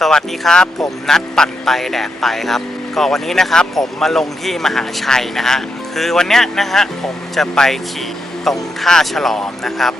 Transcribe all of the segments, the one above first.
สวัสดีครับผมนัดปั่นไปแดกไปครับ ก็วันนี้นะครับผมมาลงที่มหาชัยนะฮะคือวันเนี้ยนะฮะผมจะไปขี่ตรงท่าฉลอมนะครับ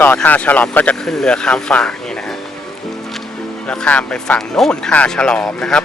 ก็ท่าฉลอมก็จะขึ้นเรือข้ามฟากนี่นะฮะแล้วข้ามไปฝั่งนู้นท่าฉลอมนะครับ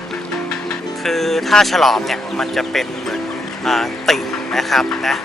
คือท่าฉลอมเนี่ยมันจะเป็นเหมือนอติ่งนะครับนะ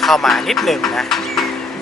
เข้ามานิดหนึ่งนะ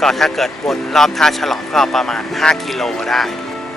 ก็ถ้าเกิดวนรอบท่าฉลอมก็ประมาณ 5 กิโลได้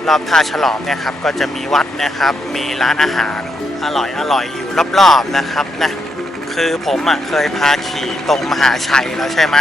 รอบท่าฉลอมเนี่ยครับก็จะมีวัดนะครับ มีร้านอาหารอร่อยอร่อยอยู่รอบๆนะครับนะคือผมอะเคยพาขี่ตรงมหาชัยแล้วใช่ไหม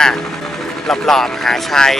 รอบๆมหาชัย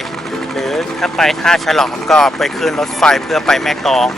หรือถ้าไปท่าฉลอมก็ไปขึ้นรถไฟเพื่อไปแม่กอง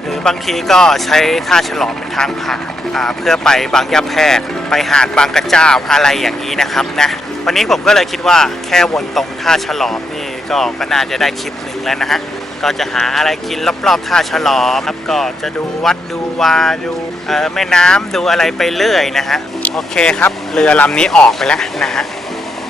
หรือบางทีก็ใช้ท่าฉลอมเป็นทางผ่านเพื่อไปบางยะแพรไปหาดบางกระเจ้าอะไรอย่างนี้นะครับนะวันนี้ผมก็เลยคิดว่าแค่วนตรงท่าฉลอมนี่ก็ก็น่าจะได้คลิปหนึ่งแล้วนะฮะ ก็จะหาอะไรกินรอบๆท่าฉลอมครับก็จะดูวัดดูวาดูเอ่อแม่น้ำดูอะไรไปเรื่อยนะฮะโอเคครับ เรือลำนี้ออกไปแล้วนะฮะ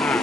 อืม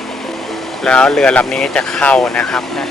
แล้วเรือลำนี้จะเข้านะครับนะ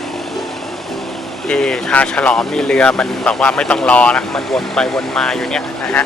ที่ท่าฉลอมนี่เรือมันแบบว่าไม่ต้องรอนะมันวนไปวนมาอยู่เนี่ยนะฮะ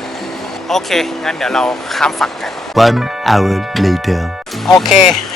โอเค งั้นเดี๋ยวเราข้ามฝั่งกัน One hour later. โอเค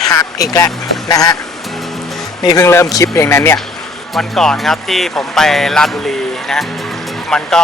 หักอีกแล้วนะฮะ นี่เพิ่งเริ่มคลิปเองนะเนี่ย วันก่อนครับที่ผมไปลาดบุรีนะ มันก็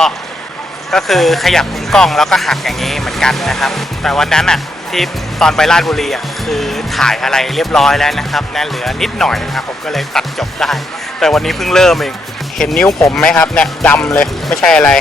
ก็คือขยับมุมกล้องแล้วก็หักอย่างนี้เหมือนกันนะครับ แต่วันนั้นอะที่ตอนไปลาดบุรีอะคือถ่ายอะไรเรียบร้อยแล้วนะครับนะเหลือนิดหน่อยนะครับผมก็เลยตัดจบได้ แต่วันนี้เพิ่งเริ่มเองเห็นนิ้วผมไหมครับเนี่ยดำเลยไม่ใช่อะไร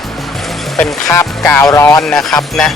เป็นคราบกาวร้อนนะครับนะ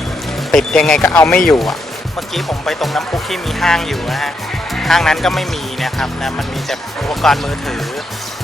ติดยังไงก็เอาไม่อยู่อะเมื่อกี้ผมไปตรงน้ำพุที่มีห้างอยู่นะฮะ ห้างนั้นก็ไม่มีนะครับนะมันมีแต่อุปกรณ์มือถือ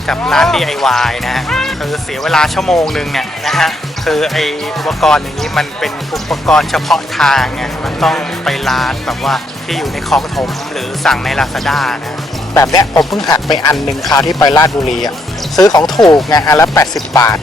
กับร้าน DIY นะฮะคือเสียเวลาชั่วโมงหนึ่งเนี่ยนะฮะคือไออุปกรณ์อย่างนี้มันเป็นอุปกรณ์เฉพาะทางไงมันต้องไปร้านแบบว่าที่อยู่ในคลองถมหรือสั่งใน Lazada นะแบบเนี้ยผมเพิ่งหักไปอันหนึ่งคราวที่ไปลาดบุรีอะซื้อของถูกไงอันละ 80 บาท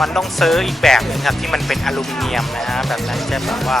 มันต้องซื้ออีกแบบหนึงครับที่มันเป็นอลูมิเนียมนะฮะแบบนั้นจะแบบว่า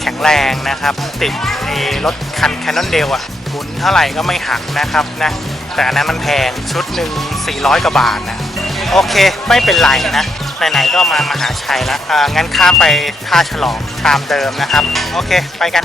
แข็งแรงนะครับ ติดไอ้รถคันแคนนอนเดลอะ หมุนเท่าไหร่ก็ไม่หักนะครับนะแต่อันนั้นมันแพงชุดหนึ่ง400กว่าบาทนะโอเคไม่เป็นไรนะไหนๆก็มามหาชัยแล้วอ่างั้นข้ามไปท่าฉลองตามเดิมนะครับ โอเคไปกัน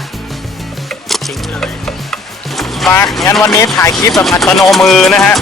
ทิ้งเลยมางั้นวันนี้ถ่ายคลิปแบบอัตโนมือนะฮะ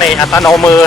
นี่อัตโนมือ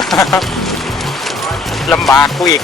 ลำบากกูอีก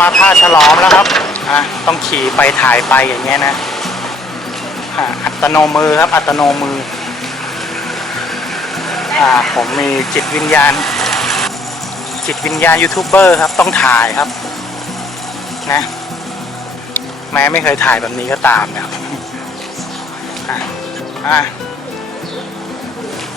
มาท่าฉลอมแล้วครับอะต้องขี่ไปถ่ายไปอย่างเงี้ยนะอ่าอัตโนมือครับ อัตโนมืออ่าผมมีจิตวิญญาณ จิตวิญญาณยูทูบเบอร์ครับ ต้องถ่ายครับ นะ แม้ไม่เคยถ่ายแบบนี้ก็ตามเนี่ยอะอะ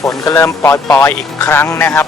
ฝนก็เริ่มปล่อยๆอีกครั้งนะครับ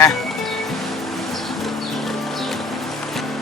นะ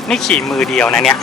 นี่ขี่มือเดียวนะเนี่ย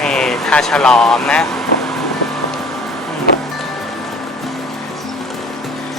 นี่ท่าฉลอมนะ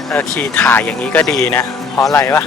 เออขี่ถ่ายอย่างนี้ก็ดีนะ เพราะอะไรวะ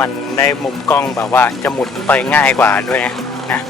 มันได้มุมกล้องแบบว่าจะหมุนไปง่ายกว่าด้วยนะนะ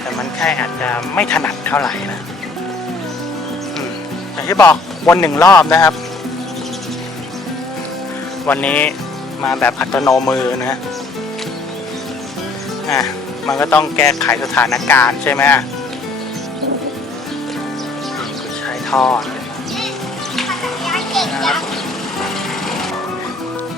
แต่มันแค่อาจจะไม่ถนัดเท่าไหร่นะอืมอย่างที่บอกวนหนึ่งรอบนะครับ วันนี้มาแบบอัตโนมือนะอะมันก็ต้องแก้ไขสถานการณ์ใช่ไหมอะนี่กุยช่ทอดนะครับ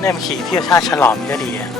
เนี่ยมันขี่เที่ยวชาติฉลอมก็ดีอะ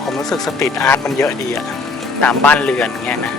ผมรู้สึกสตรีทอาร์ตมันเยอะดีอะตามบ้านเรือนเงี้ยนะ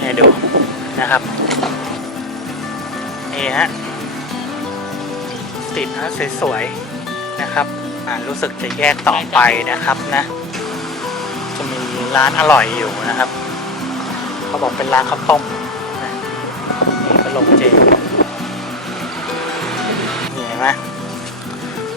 ให้ดูนะครับ นี่ฮะ ติดนะสวยๆนะครับอ่ารู้สึกจะแยกต่อไปนะครับนะ จะมีร้านอร่อยอยู่นะครับเขาบอกเป็นร้านข้าวต้มนะนี่ก็ลงเจนี่เห็นไหม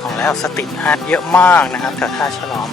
ของแล้วสติฮาร์ดเยอะมากนะครับแถวท่าฉลอม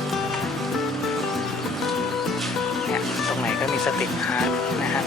เนี่ยตรงไหนก็มีสติฮาร์ดนะฮะ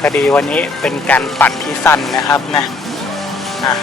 ก็อดีวันนี้เป็นการปั่นที่สั้นนะครับนะอะ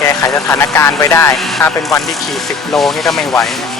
แก้ไขสถานการณ์ไปได้ ถ้าเป็นวันที่ขี่ 10 โลนี่ก็ไม่ไหวนะ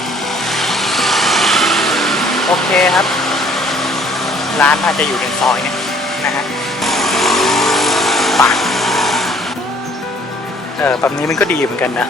โอเคครับ ร้านอาจะอยู่ในซอยเนี่ยนะฮะปั่นเออแบบนี้มันก็ดีเหมือนกันนะ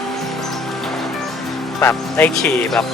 แบบได้ขี่แบบ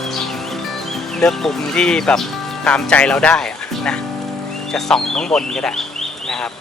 เลือกปุ่มที่แบบตามใจเราได้อะนะจะส่องข้างบนก็ได้นะครับ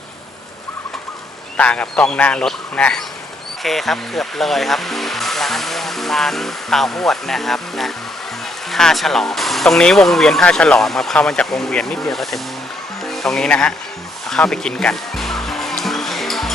ต่างกับกล้องหน้ารถนะ เคครับเกือบเลยครับ ร้านเนี้ยร้านตาหวดนะครับนะท่าฉลอม ตรงนี้วงเวียนท่าฉลอมครับเข้ามาจากวงเวียนนิดเดียวก็ถึงตรงนี้นะฮะเอาเข้าไปกินกัน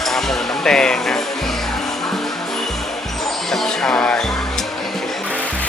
ปลาหมูน้ำแดงนะจับชาย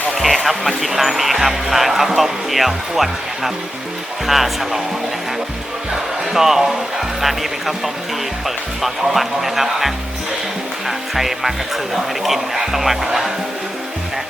โอเคครับมากินร้านนี้ครับร้านข้าวต้มเกี๊ยวทวดนะครับท่าฉลอมนะฮะก็ร้านนี้เป็นข้าวต้มที่เปิดตอนกลางวันนะครับนะอ่าใค รมากลางคืนไม่ได้กินนะต้องมากลางวันนะ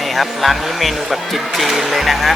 นี่ครับร้านนี้เมนูแบบจีนๆเลยนะฮะ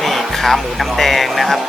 นี่ขาหมูน้ำแดงนะครับ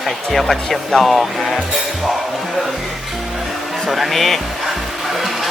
ไข่เจียวกระเทียมดองนะฮะส่วนอันนี้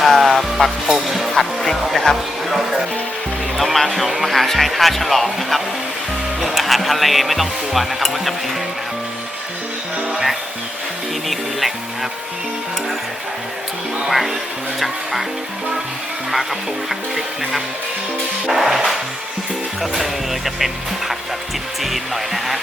อ่าปักปงผัดพริกนะครับนี่เรามาแถวมหาชัยท่าฉลองนะครับเรื่องอาหารทะเลไม่ต้องกลัวนะครับว่าจะแพงนะครับ นะครับมาจัดปลาปลากระพงผัดพริกนะครับ ก็คือจะเป็นผัดแบบจีนๆหน่อยนะฮะ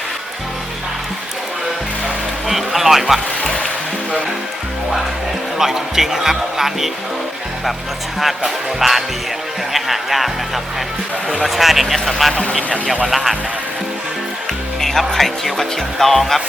อืมอร่อยว่ะอร่อยจริงๆครับร้านนี้แบบรสชาติแบบโบราณดีอะอย่างเงี้ยหายากนะครับคือรสชาติอย่างเงี้ยสามารถต้องกินแถวเยาวราชนะครับนี่ครับไข่เจียวกระเทียมดองครับ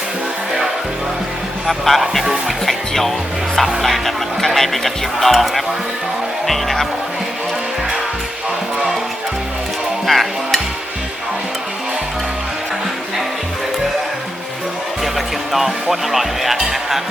น้าตาอาจจะดูเหมือนไข่เจียวสับอะไรแต่มันข้างในเป็นกระเทียมดองนะครับนี่นะครับอะเจียวกระเทียมดองโคตรอร่อยเลยอะนะครับ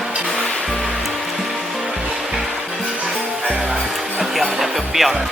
กระเทียมมันจะเปรี้ยวๆน่อย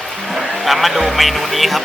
แล้วมาดูเมนูนี้ครับ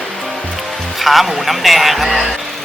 ขาหมูน้ำแดงครับ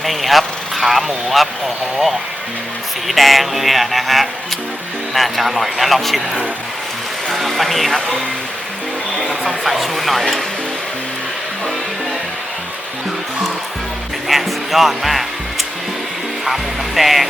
นี่ครับ ขาหมูครับโอ้โห สีแดงเลยอะนะฮะ น่าจะอร่อยนะลองชิมดูก็นี่ครับน้ำส้มสายชูหน่อย เป็นไงสุดยอดมากขาหมูน้ำแดง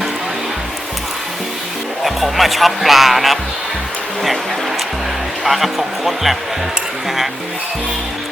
แต่ผมมาชอบปลานะครับเนี่ยปลากระพงโคตรแหลมเลยนะฮะ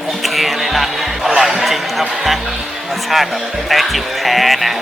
โอเคเลยร้านนี้อร่อยจริงครับนะรสชาติแบบแต้จิ๋วแท้นะ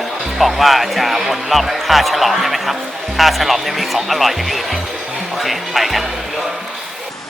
บอกว่าจะวนรอบท่าฉลอมใช่ไหมครับท่าฉลอมยังมีของอร่อยอย่างอื่นอีกโอเคไปกัน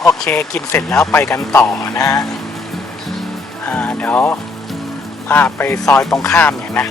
โอเคกินเสร็จแล้วไปกันต่อนะอ่าเดี๋ยวพาไปซอยตรงข้ามเนี่ยนะ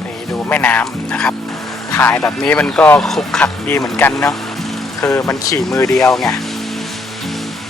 ไปดูแม่น้ำนะครับ ถ่ายแบบนี้มันก็คลุกคลักดีเหมือนกันเนาะคือมันขี่มือเดียวไง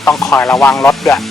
ต้องคอยระวังรถด้วย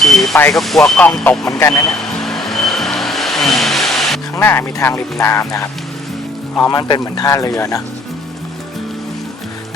ขี่ไปก็กลัวกล้องตกเหมือนกันนะเนี่ยข้างหน้ามีทางริมน้ำนะครับอ๋อมันเป็นเหมือนท่าเรือนะ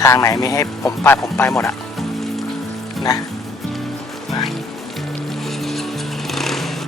ทางไหนมีให้ผมไปผมไปหมดอะนะ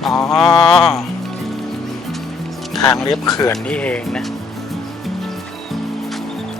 อ๋อ ทางเรียบเขื่อนนี่เองนะ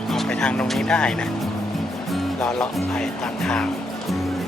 ออกไปทางตรงนี้ได้นะรอเลาะไปตามทาง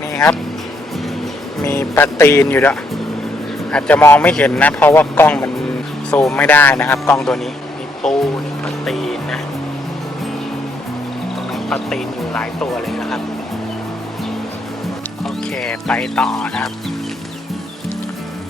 นี่ครับ มีปลาตีนอยู่ด้วยอาจจะมองไม่เห็นนะ เพราะว่ากล้องมันซูมไม่ได้นะครับ กล้องตัวนี้มีปูนี่ปลาตีนนะ ตรงนั้นปลาตีนอยู่หลายตัวเลยนะครับ โอเคไปต่อนะครับ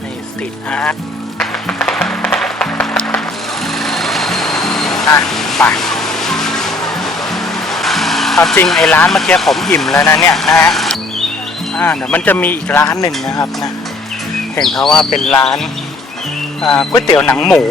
ในสตรีทอาร์ตอะไปความจริงไอ้ร้านเมื่อกี้ผมอิ่มแล้วนะเนี่ยนะฮะ อ่าเดี๋ยวมันจะมีอีกร้านหนึ่งนะครับนะเห็นเขาว่าเป็นร้านก๋วยเตี๋ยวหนังหมู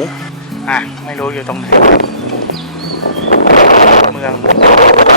อะไม่รู้อยู่ตรงไหนเมือง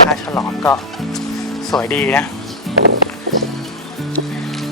ท่าฉลอมก็สวยดีนะ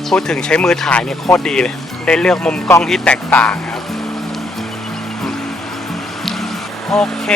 พูดถึงใช้มือถ่ายเนี่ยโคตรดีเลย ได้เลือกมุมกล้องที่แตกต่างครับ โอเค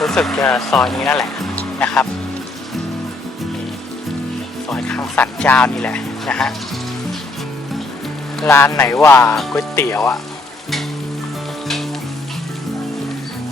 รู้สึกจะซอยนี้นั่นแหละนะครับ ซอยข้างสันเจ้านี่แหละนะฮะ ร้านไหนว่าก๋วยเตี๋ยวอะ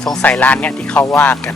สงสัยร้านเนี้ยที่เขาว่ากัน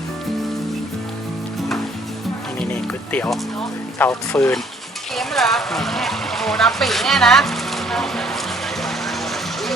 นี่นี่ก๋วยเตี๋ยว เตาฟืนเค็มเหรอเนี่ยโอ้โหน้ำปีเนี่ยนะ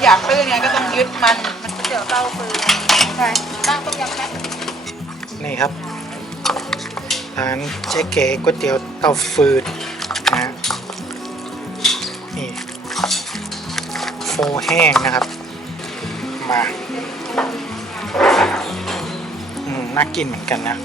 อยากตื้นไงก็ต้องยึดมัน มันเดี๋ยวเต้าฟืนใช่ตั้งต้มยำแม่นี่ครับ ร้านเจ๊เก๋ก๋วยเตี๋ยวเตาฟืนนะนี่โฟแห้งนะครับ มาอืมน่ากินเหมือนกันนะ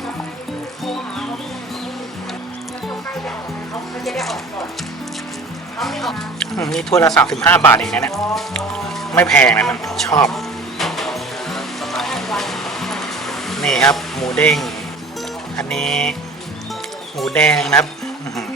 อืมนี่ถ้วยละสามสิบห้าบาทเองนะเนี่ยไม่แพงนะมันชอบ นี่ครับ หมูเด้ง อันนี้ หมูแดงนะครับอื้อหือ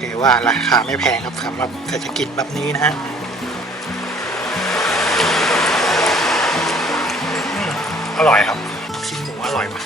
ถือว่าราคาไม่แพงครับสำหรับเศรษฐกิจแบบนี้นะฮะอืมอร่อยครับชิ้นหมูอร่อยว่ะ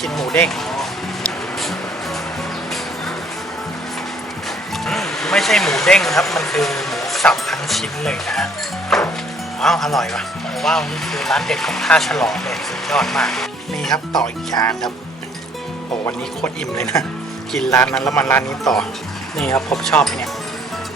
กินหมูเด้งอืมไม่ใช่หมูเด้งครับ มันคือหมูสับทั้งชิ้นเลยนะฮะว้าวอร่อยว่ะ ว้าวนี่คือร้านเด็ดของท่าฉลองเลยสุดยอดมาก นี่ครับต่ออีกจานครับโอ้วันนี้โคตรอิ่มเลยนะ กินร้านนั้นแล้วมาร้านนี้ต่อ นี่ครับผมชอบเนี่ย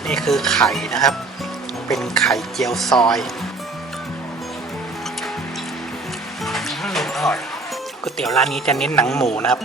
นี่คือไข่นะครับ เป็นไข่เจียวซอยอร่อยก๋วยเตี๋ยวร้านนี้จะเน้นหนังหมูนะครับ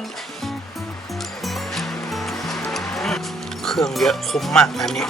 เครื่องเยอะคุ้มมากร้านนี้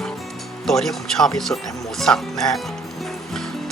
ตัวที่ผมชอบที่สุดเนี่ยหมูสับนะฮะ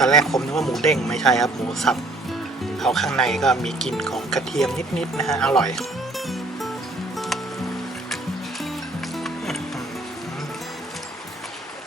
ตอนแรกผมนึกว่าหมูเด้งไม่ใช่ครับหมูสับเอาข้างในก็มีกลิ่นของกระเทียมนิดๆนะฮะอร่อย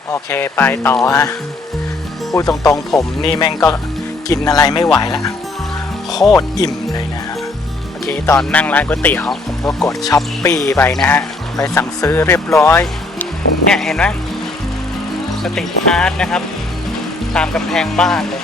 โอเคไปต่อฮะพูดตรงๆผมนี่แม่งก็กินอะไรไม่ไหวละโคตรอิ่มเลยนะฮะเมื่อกี้ตอนนั่งร้านก๋วยเตี๋ยวผมก็กดช้อปปี้ไปนะฮะไปสั่งซื้อเรียบร้อย เนี่ยเห็นไหมสตรีทอาร์ตนะครับ ตามกำแพงบ้านเลย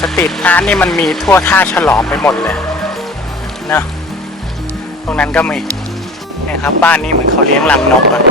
สตรีทอาร์ตนี่มันมีทั่วท่าฉลอมไปหมดเลยนะตรงนั้นก็มีเนี่ยครับบ้านนี้เหมือนเขาเลี้ยงรังนกอะ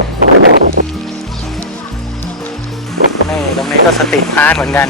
นี่ตรงนี้ก็สตรีทอาร์ตเหมือนกัน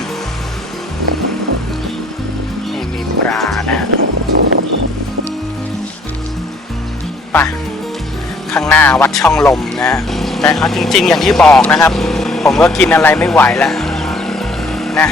นี่มีปลานะฮะไปข้างหน้าวัดช่องลมนะ แต่เอาจริง ๆ อย่างที่บอกนะครับ ผมก็กินอะไรไม่ไหวแล้ว นะ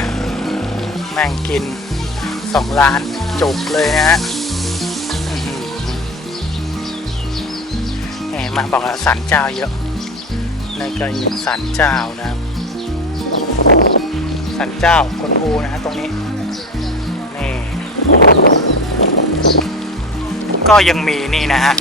แม่งกินสองล้านจุกเลยนะฮะนี่มาบอกแล้วสันเจ้าเยอะนั่นก็อีกสันเจ้านะครับสันเจ้ากวนอูนะฮะตรงนี้นี่ก็ยังมีนี่นะฮะ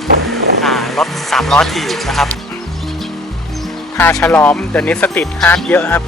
รถสามล้อถีบนะครับพาฉลอมเดี๋ยวนี้สตรีทอาร์ตเยอะครับ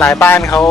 หลายบ้านเขา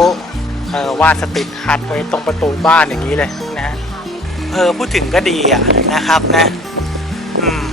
เวาดสตรีทอาร์ตไว้ตรงประตูบ้านอย่างนี้เลยนะฮะเออพูดถึงก็ดีอะนะครับนะอืม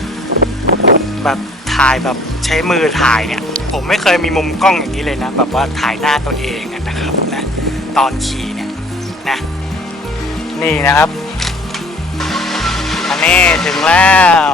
แบบถ่ายแบบใช้มือถ่ายเนี่ย ผมไม่เคยมีมุมกล้องอย่างนี้เลยนะ แบบว่าถ่ายหน้าตัวเองนะครับนะตอนขี่เนี่ยนะนี่นะครับ อันนี้ถึงแล้ว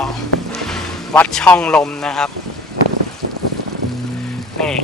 วัดช่องลมนะครับ นี่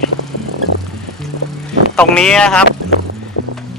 ตรงนี้นะครับ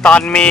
ตอนมี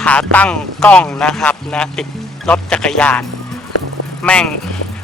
ขาตั้งกล้องนะครับนะติดรถจักรยาน แม่ง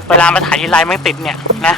เวลามาถ่ายทีไรแม่งติดเนี่ยนะ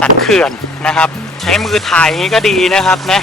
สันเขื่อนนะครับ ใช้มือถ่ายอย่างนี้ก็ดีนะครับนะ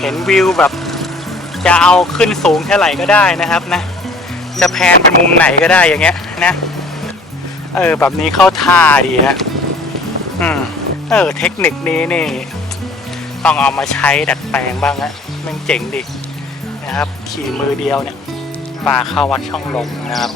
เห็นวิวแบบจะเอาขึ้นสูงเท่าไหร่ก็ได้นะครับนะ จะแพนเป็นมุมไหนก็ได้อย่างเงี้ยนะเออแบบนี้เข้าท่าดีนะอืมเออเทคนิคนี้นี่ ต้องเอามาใช้ดัดแปลงบ้างนะมันเจ๋งดีนะครับ ขี่มือเดียวเนี่ยปลาเข้าวัดช่องลมนะครับ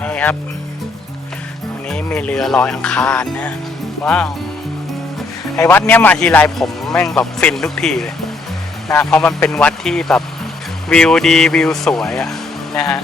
นี่ครับวันนี้มีเรือลอยอังคารนะว้าวไอ้วัดเนี้ยมาทีไรผมแม่งแบบฟินทุกทีเลยนะเพราะมันเป็นวัดที่แบบวิวดีวิวสวยอะนะฮะ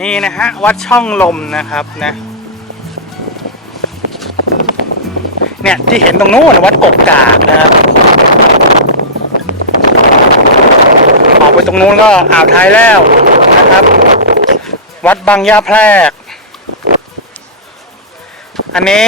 นี่นะฮะวัดช่องลมนะครับนะ เนี่ยที่เห็นตรงนู้นวัดกกกากนะครับออกไปตรงนู้นก็อ่าวไทยแล้วนะครับ วัดบางยาแพรก อันนี้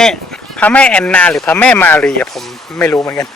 พระแม่แอนนาหรือพระแม่มารีอะผมไม่รู้เหมือนกัน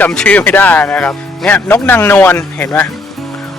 จำชื่อไม่ได้นะครับ เนี่ยนกนางนวลเห็นไหม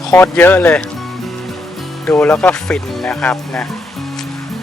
โคตรเยอะเลย ดูแล้วก็ฟินนะครับนะ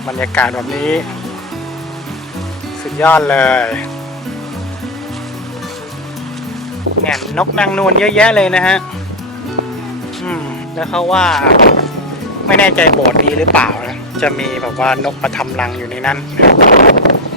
บรรยากาศแบบนี้ สุดยอดเลย เนี่ยนกนางนวลเยอะแยะเลยนะฮะอืมแล้วเขาว่า ไม่แน่ใจโบสถ์นี้หรือเปล่านะ จะมีแบบว่านกมาทำรังอยู่ในนั้น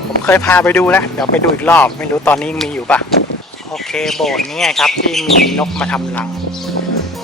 ผมเคยพาไปดูแล้วเดี๋ยวไปดูอีกรอบ ไม่รู้ตอนนี้ยังมีอยู่ปะโอเคโบสถ์นี้ไงครับ ที่มีนกมาทำรัง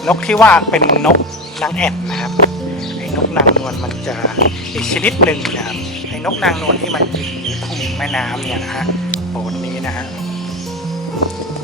นกที่ว่าเป็นนกนางแอ่นนะครับไอ้นกนางนวลมันจะอีกชนิดหนึ่งนะครับไอ้นกนางนวลที่มันบินอยู่ทุ่งแม่น้ำเนี่ยนะฮะโบสถ์นี้นะฮะ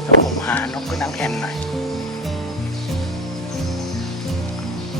แล้วผมหานกนางแอ่นหน่อย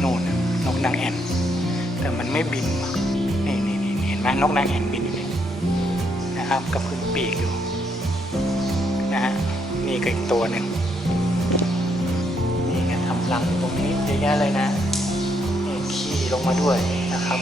นู่นน่ะนกนางแอ่น แต่มันไม่บินนี่นี่นี่เห็นไหมนกนางแอ่นบินอยู่นี่นะครับกับพื้นปีกอยู่ นะฮะนี่ก็อีกตัวหนึ่งนี่ไงทำรังตรงนี้เยอะแยะเลยนะนี่ขี่ลงมาด้วยนะครับ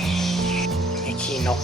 นี่ขี่นก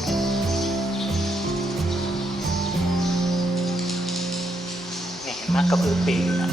นี่เห็นไหมกระพือปีกนะ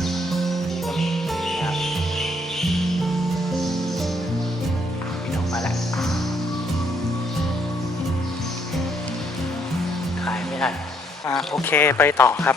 นี่ก็มีนะครับบินออกมาแล้วถ่ายไม่ทันอ่าโอเคไปต่อครับ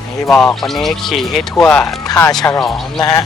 อย่างที่บอกวันนี้ขี่ให้ทั่วท่าฉลอมนะฮะ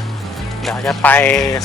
เดี๋ยวจะไป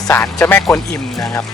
ศาลเจ้าแม่กวนอิมนะครับ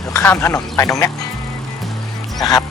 เดี๋ยวข้ามถนนไปตรงเนี้ยนะครับ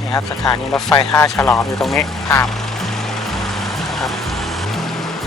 นี่ครับสถานีรถไฟท่าฉลอมอยู่ตรงนี้ข้าม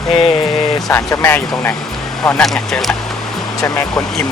เอะศาลเจ้าแม่อยู่ตรงไหนพอนั่นไงเจอละเจ้าแม่กวนอิม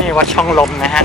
นี่วัดช่องลมนะฮะ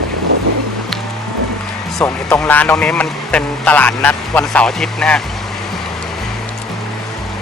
ส่วนไอ้ตรงร้านตรงนี้มันเป็นตลาดนัดวันเสาร์อาทิตย์นะฮะ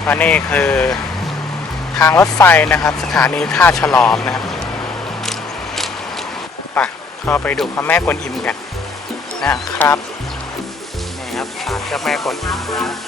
และนี่คือทางรถไฟนะครับ สถานีท่าฉลอมนะครับไปเข้าไปดูพระแม่กวนอิมกันนะครับ นี่ครับศาลเจ้าแม่กวนอิมนะ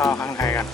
เข้าข้างในกัน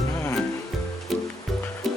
อืม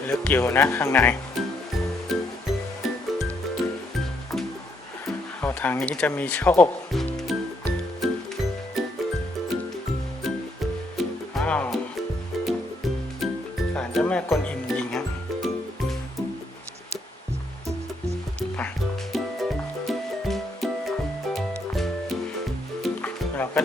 ลึกอยู่นะข้างใน เข้าทางนี้จะมีโชคอ้าวศาลเจ้าแม่กวนอิม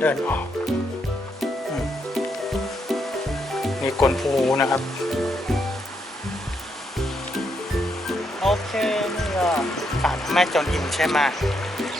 เดินออกมนี่กลปูนะครับ โอเคนี่ก็ศาลแม่จนอิมใช่ไหม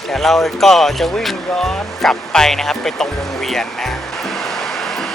เดี๋ยวเราก็จะวิ่งย้อนกลับไปนะครับ ไปตรงวงเวียนนะ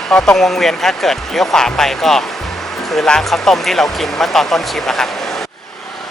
พอตรงวงเวียนถ้าเกิดเลี้ยวขวาไปก็ คือร้านข้าวต้มที่เรากินเมื่อตอนต้นคลิปนะครับ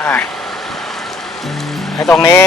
อ่าไอ้ตรงนี้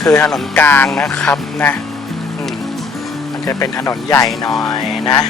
คือถนนกลางนะครับนะ จะเป็นถนนใหญ่หน่อยนะ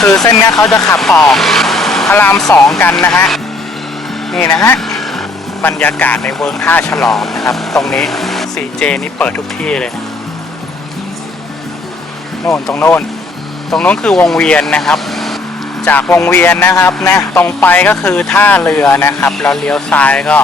คือเส้นนี้เขาจะขับออกพระรามสองกันนะฮะ นี่นะฮะ บรรยากาศในเวิร์งท่าฉลอมนะครับ ตรงนี้ CJ นี่เปิดทุกที่เลยโน่นตรงโน่น ตรงโน้นคือวงเวียนนะครับ จากวงเวียนนะครับนะตรงไปก็คือท่าเรือนะครับ แล้วเลี้ยวซ้ายก็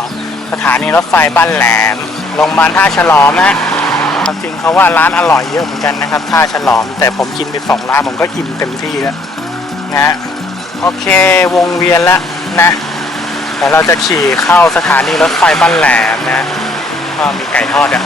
สถานีรถไฟบ้านแหลมโรงพยาบาลท่าฉลอมนะ ความจริงเขาว่าร้านอร่อยเยอะเหมือนกันนะครับท่าฉลอม แต่ผมกินไปสองร้านผมก็อิ่มเต็มที่แล้วนะฮะโอเควงเวียนแล้วนะเดี๋ยวเราจะขี่เข้าสถานีรถไฟบ้านแหลมนะก็มีไก่ทอดอะ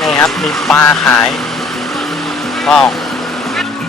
นี่ครับมีปลาขายว้าว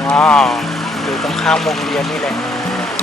ว้าวอยู่ตรงข้ามวงเวียนนี่เลย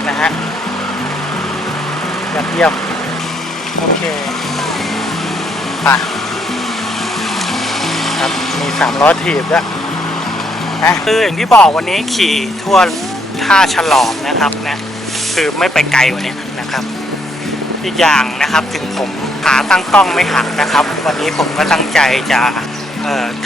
นะฮะยอดเยี่ยมโอเคไป ครับ มีสามล้อถีบด้วยนะคืออย่างที่บอกวันนี้ขี่ทั่วท่าฉลอมนะครับนะคือไม่ไปไกลกว่านี้นะครับ อีกอย่างนะครับถึงผมขาตั้งกล้องไม่หักนะครับ วันนี้ผมก็ตั้งใจจะ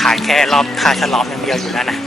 ถ่ายแค่รอบท่าฉลอมอย่างเดียวอยู่แล้วนะ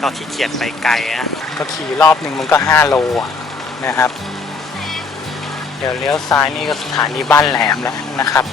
ก็ขี้เกียจไปไกลนะก็ขี่รอบหนึ่งมันก็ 5 โลนะครับ เดี๋ยวเลี้ยวซ้ายนี่ก็สถานีบ้านแหลมแล้วนะครับ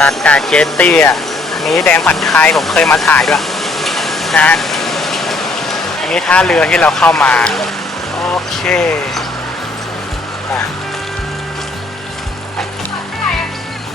ลาดกาเจเตีย นี้แดงผัดไทยผมเคยมาถ่ายด้วยนะฮะอันนี้ท่าเรือที่เราเข้ามา โอเคอะ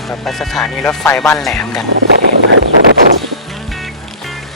เราไปสถานีรถไฟบ้านแหลมกันเห็นไหม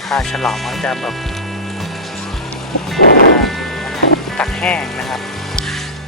ถ้าฉลองมันจะแบบตักแห้งนะครับ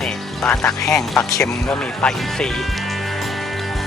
นี่ปลาตักแห้งปลาเค็มก็มีปลาอินทรี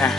นะ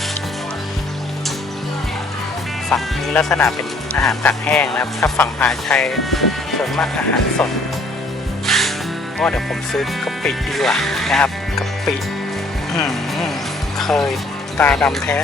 ฝั่งนี้ลักษณะเป็นอาหารตักแห้งนะครับ ถ้าฝั่งมหาชัยส่วนมากอาหารสดเพราะว่าเดี๋ยวผมซื้อกะปิดีกว่านะครับกะปิเคยตาดำแท้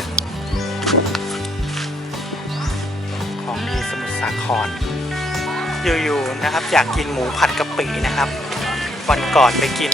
ของดีสมุทรสาครอยู่ๆนะครับ อยากกินหมูผัดกะปินะครับ วันก่อนไปกิน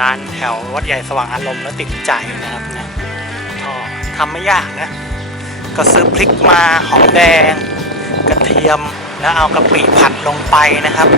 ร้านแถววัดใหญ่สว่างอารมณ์แล้วติดใจนะครับนะก็ทำไม่ยากนะ ก็ซื้อพริกมาหอมแดง กระเทียมแล้วเอากะปิผัดลงไปนะครับ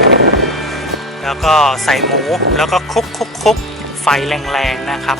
แล้วก็ใส่หมูแล้วก็คลุกคลุกคลุกไฟแรงๆนะครับ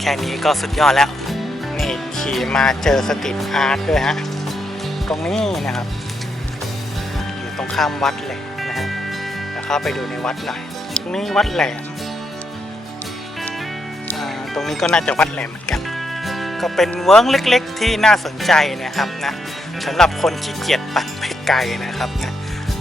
แค่นี้ก็สุดยอดแล้ว นี่ขี่มาเจอสตรีทอาร์ตด้วยฮะตรงนี้นะครับ อยู่ตรงข้ามวัดเลยนะฮะเดี๋ยวเข้าไปดูในวัดหน่อยตรงนี้วัดแหลมตรงนี้ก็น่าจะวัดแหลมเหมือนกัน ก็เป็นเวิร์กเล็ก ๆ ที่น่าสนใจนะครับนะสำหรับคนขี้เกียจปั่นไปไกลนะครับนะ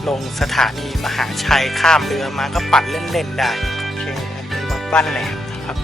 ลงสถานีมหาชัยข้ามเรือมาก็ปั่นเล่นๆได้โอเคเป็นวัดบ้านแหลมนะครับ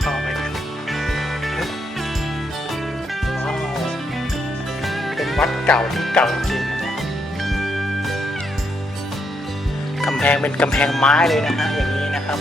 เข้าไปกันว้าวเป็นวัดเก่าที่เก่าจริงนะกำแพงเป็นกำแพงไม้เลยนะฮะอย่างนี้นะครับ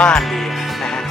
บ้านๆดีนะฮะ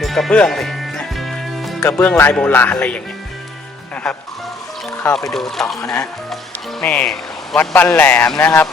ดูกระเบื้องเลยนะกระเบื้องลายโบราณอะไรอย่างเงี้ยนะครับ เข้าไปดูต่อนะนี่วัดบ้านแหลมนะครับ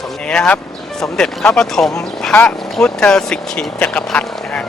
สมนี้นะครับ สมเด็จพระปฐมพระพุทธสิกขีจักรพรรดินะฮะ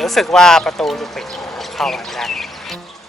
รู้สึกว่าประตูจะปิดเข้ามาไม่ได้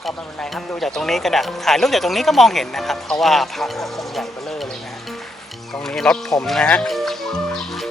ก็ไม่เป็นไรครับดูจากตรงนี้ก็ได้ถ่ายรูปจากตรงนี้ก็มองเห็นนะครับ เพราะว่าพระองค์ใหญ่เบ้อเลยนะฮะตรงนี้รถผมนะฮะ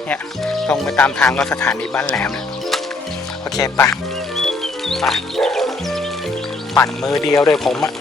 เนี่ยตรงไปตามทางก็สถานีบ้านแหลมนะโอเคปไปปั่นมือเดียวเลยผมอะ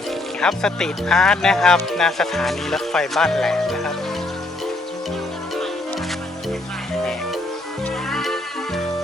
ครับสตรีทอาร์ตนะครับหน้าสถานีรถไฟบ้านแหลมนะครับ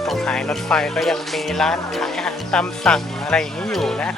ตรงขายรถไฟก็ยังมีร้านขายอาหารตามสั่งอะไรอย่างนี้อยู่นะ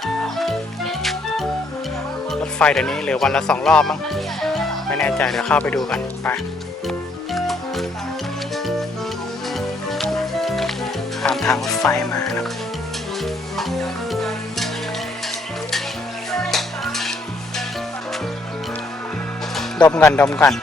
รถไฟเดี๋ยวนี้เหลือวันละสองรอบมั้งไม่แน่ใจเดี๋ยวเข้าไปดูกันไปามทางรถไฟมานะครับดมกันดมกัน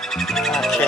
โอเค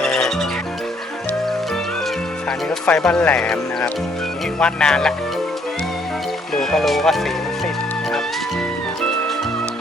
สถานีรถไฟบ้านแหลมนะครับ นี่วัดนานละดูก็รู้ว่าสีมันติดนะครับ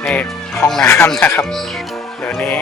นี่ห้องน้ำนะครับ เดี๋ยวนี้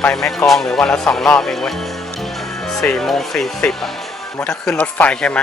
ไปแม่กองหรือวันละสองรอบเองเว้ยสี่โมงสี่สิบอะมถ้าขึ้นรถไฟใช่ไหม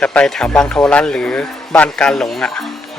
จะไปแถวบางโทรันหรือบ้านการหลงอะ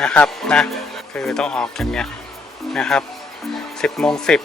นะครับนะคือต้องออกอย่างเนี้ยนะครับสิบโมงสิบ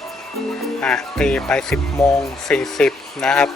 อะตีไป 10โมง40นะครับ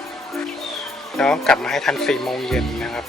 แล้วกลับมาให้ทัน4โมงเย็นนะครับ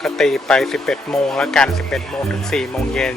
ก็ตีไป 11โมงแล้วกัน 11โมงถึง4โมงเย็น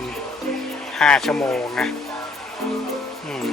5ชั่วโมงนะอืม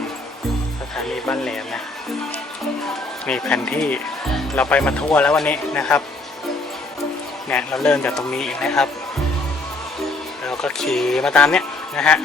สถานีบ้านแหลมนะนี่แผนที่เราไปมาทั่วแล้ววันนี้นะครับ เนี่ยเราเริ่มจากตรงนี้นะครับ เราก็ขี่มาตามเนี้ยนะฮะ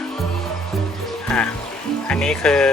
อ่าอันนี้คือ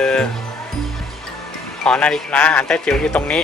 หอนาฬิกาอาหารแต้จิ๋วอยู่ตรงนี้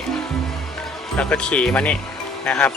แล้วก็ขี่มานี่นะครับ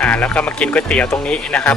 อ่าแล้วก็มากินก๋วยเตี๋ยวตรงนี้นะครับ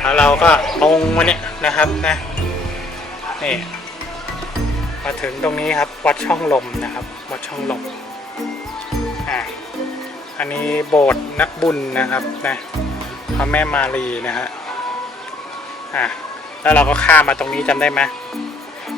แล้วเราก็ตรงมาเนี่ยนะครับนะนี่มาถึงตรงนี้ครับวัดช่องลมนะครับ วัดช่องลม อันนี้โบสถ์นักบุญนะครับนะพระแม่มารีนะฮะอ่าแล้วเราก็ข้ามมาตรงนี้จำได้ไหม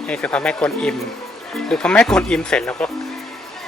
นี่คือพระแม่กวนอิมดูพระแม่กวนอิมเสร็จแล้วก็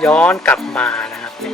ย้อนกลับมานะครับเนี่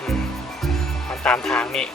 อืมาตามทางนี่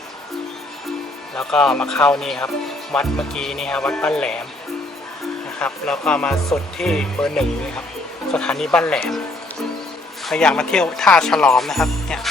แล้วก็มาเข้านี่ครับ วัดเมื่อกี้นี่ครับวัดบ้านแหลมนะครับแล้วก็มาสุดที่เบอร์หนึ่งนี่ครับ สถานีบ้านแหลมใครอยากมาเที่ยวท่าฉลอมนะครับเนี่ย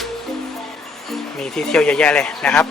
มีที่เที่ยวเยอะแยะเลยนะครับ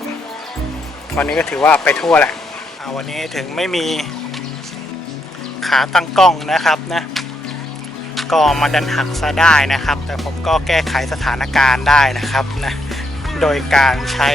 วันนี้ก็ถือว่าไปทั่วแหละวันนี้ถึงไม่มีขาตั้งกล้องนะครับนะก็มาดันหักซะได้นะครับ แต่ผมก็แก้ไขสถานการณ์ได้นะครับนะโดยการใช้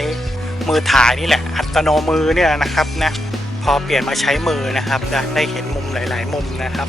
มือถ่ายนี่แหละ อัตโนมือเนี่ยนะครับนะพอเปลี่ยนมาใช้มือนะครับจะได้เห็นมุมหลาย ๆ มุมนะครับ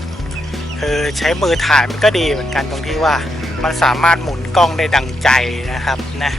คือใช้มือถ่ายมันก็ดีเหมือนกันตรงที่ว่ามันสามารถหมุนกล้องได้ดังใจนะครับนะ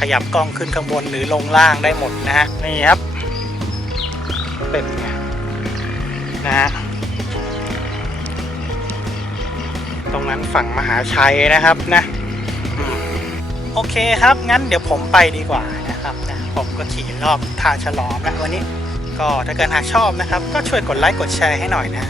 ขยับกล้องขึ้นข้างบนหรือลงล่างได้หมดนะฮะนี่ครับเป็นไงนะฮะตรงนั้นฝั่งมหาชัยนะครับนะโอเคครับ งั้นเดี๋ยวผมไปดีกว่านะครับนะผมก็ขี่รอบท่าฉลอมนะวันนี้ก็ถ้าเกิดหากชอบนะครับ ก็ช่วยกดไลค์กดแชร์ให้หน่อยนะ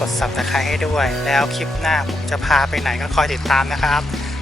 กด subscribe ให้ด้วย แล้วคลิปหน้าผมจะพาไปไหนก็คอยติดตามนะครับ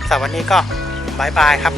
สำหรับวันนี้ก็บายบายครับ